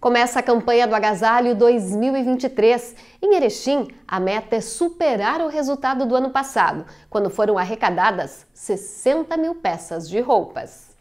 Começa a campanha do Agasalho 2023. Em Erechim, a meta é superar o resultado do ano passado, quando foram arrecadadas 60 mil peças de roupas.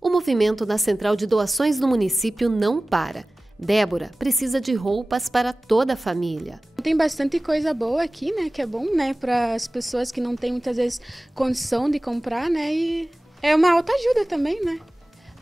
O movimento na central de doações do município não para. Débora precisa de roupas para toda a família. Tem bastante coisa boa aqui, né? Que é bom, né? Para as pessoas que não têm muitas vezes condição de comprar, né? E é uma alta ajuda também, né?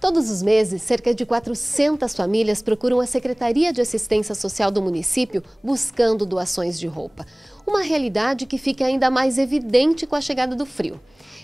Todos os meses, cerca de 400 famílias procuram a Secretaria de Assistência Social do município buscando doações de roupa. Uma realidade que fica ainda mais evidente com a chegada do frio.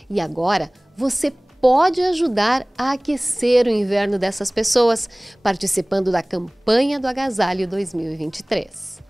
E agora, você pode ajudar a aquecer o inverno dessas pessoas, participando da campanha do Agasalho 2023.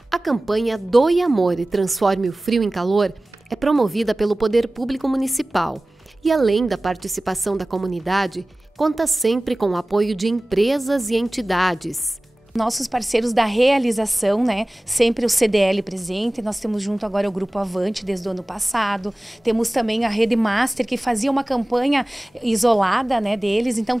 A campanha Doe Amor e Transforme o Frio em Calor é promovida pelo Poder Público Municipal. E, além da participação da comunidade, conta sempre com o apoio de empresas e entidades nossos parceiros da realização, né? Sempre o CDL presente. Nós temos junto agora o Grupo Avante desde o ano passado. Temos também a Rede Master, que fazia uma campanha isolada né, deles. Então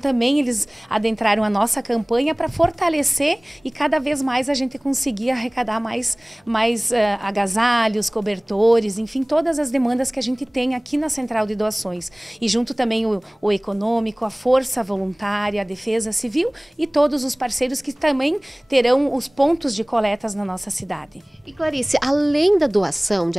também eles adentraram a nossa campanha para fortalecer e cada vez mais a gente conseguir arrecadar mais, mais uh, agasalhos, cobertores, enfim, todas as demandas que a gente tem aqui na Central de Doações. E junto também o, o econômico, a força voluntária, a defesa civil e todos os parceiros que também terão os pontos de coletas na nossa cidade. E Clarice, além da doação de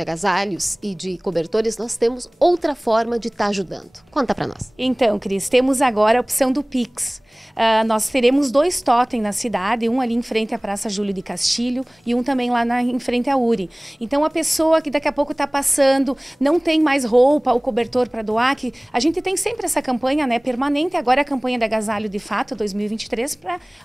agasalhos e de cobertores, nós temos outra forma de estar tá ajudando. Conta para nós. Então, Cris, temos agora a opção do Pix. Uh, nós teremos dois totem na cidade, um ali em frente à Praça Júlio de Castilho e um também lá na, em frente à URI. Então, a pessoa que daqui a pouco está passando, não tem mais roupa ou cobertor para doar, que a gente tem sempre essa campanha né, permanente, agora é a campanha da Agasalho de Fato 2023 para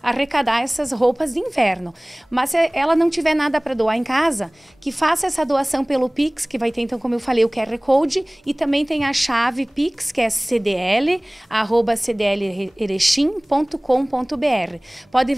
arrecadar essas roupas roupas de inverno. Mas se ela não tiver nada para doar em casa, que faça essa doação pelo Pix, que vai ter, então, como eu falei, o QR Code, e também tem a chave Pix, que é cdl, arroba cdlerechim.com.br. Pode uh,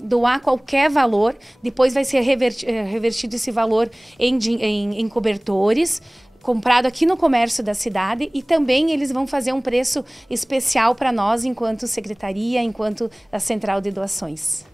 doar qualquer valor, depois vai ser revertido, eh, revertido esse valor em, em, em cobertores, comprado aqui no comércio da cidade e também eles vão fazer um preço especial para nós enquanto secretaria, enquanto a central de doações.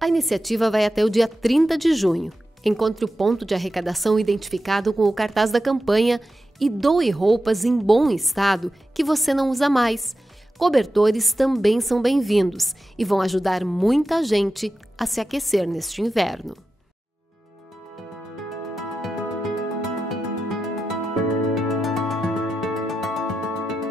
A iniciativa vai até o dia 30 de junho. Encontre o ponto de arrecadação identificado com o cartaz da campanha e doe roupas em bom estado que você não usa mais. Cobertores também são bem-vindos e vão ajudar muita gente a se aquecer neste inverno.